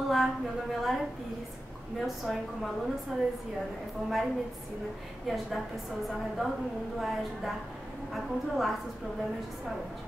Olá, meu nome é Lara Pires. Meu sonho como aluna salesiana é formar em medicina e ajudar pessoas ao redor do mundo a ajudar a controlar seus problemas de saúde.